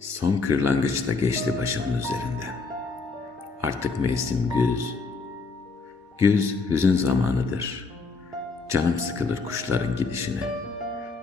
Son kırlangıç geçti başımın üzerinden. Artık mevsim güz. Güz hüzün zamanıdır. Canım sıkılır kuşların gidişine.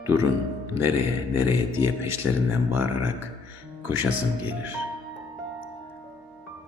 Durun nereye nereye diye peşlerinden bağırarak koşasım gelir.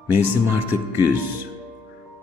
Mevsim artık güz.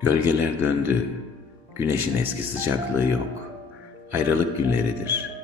Gölgeler döndü. Güneşin eski sıcaklığı yok. Ayrılık günleridir.''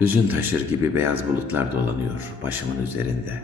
Hüzün taşır gibi beyaz bulutlar dolanıyor başımın üzerinde.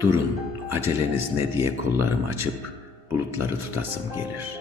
Durun, aceleniz ne diye kollarımı açıp bulutları tutasım gelir.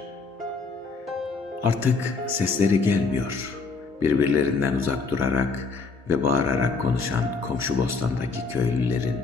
Artık sesleri gelmiyor. Birbirlerinden uzak durarak ve bağırarak konuşan komşu bostandaki köylülerin.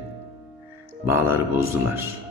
Bağları bozdular.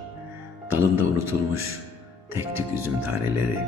Dalında unutulmuş tek tük üzüm taneleri,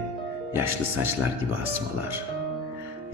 yaşlı saçlar gibi asmalar.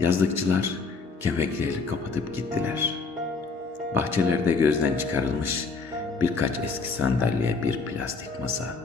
Yazlıkçılar kemekleri kapatıp gittiler. Bahçelerde gözden çıkarılmış birkaç eski sandalye, bir plastik masa.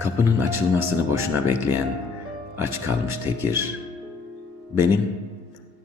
Kapının açılmasını boşuna bekleyen aç kalmış tekir. Benim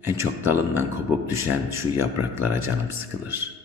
en çok dalından kopup düşen şu yapraklara canım sıkılır.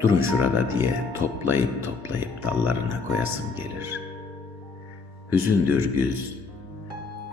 Durun şurada diye toplayıp toplayıp dallarına koyasım gelir. Hüzündür güz,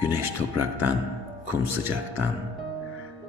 güneş topraktan, kum sıcaktan,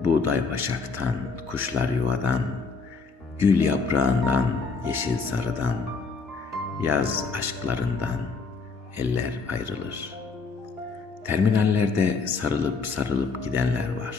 buğday başaktan, kuşlar yuvadan, gül yaprağından, yeşil sarıdan, yaz aşklarından eller ayrılır. Terminallerde sarılıp sarılıp gidenler var.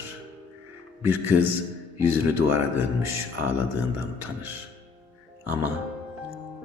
Bir kız yüzünü duvara dönmüş ağladığından utanır. Ama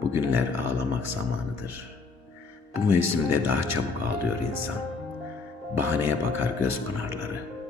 bugünler ağlamak zamanıdır. Bu mevsimde daha çabuk ağlıyor insan. Bahaneye bakar göz pınarları.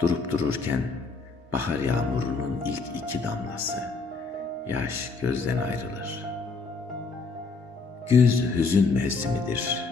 Durup dururken bahar yağmurunun ilk iki damlası. Yaş gözden ayrılır. Güz hüzün mevsimidir.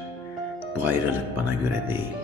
Bu ayrılık bana göre değil.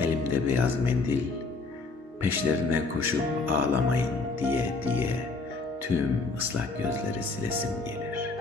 Elimde beyaz mendil, peşlerine koşup ağlamayın diye diye tüm ıslak gözleri silesim gelir.''